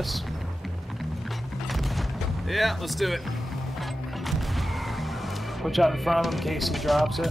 this? Yeah, let's do it. Watch out in front of him in case he drops it.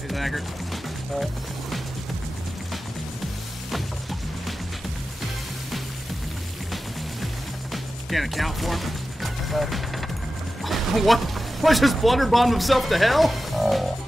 He's anchored. Alright. Can't account for him. Alright. what? What just blunderbombed himself to hell?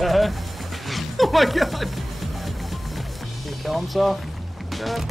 Uh-huh. Oh my god! Did he kill himself? Uh,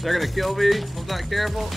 They're gonna kill me if I'm not careful.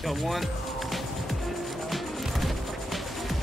Killed one.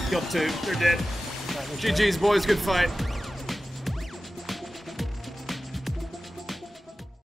Killed two. They're dead. GG's, boys. Good fight.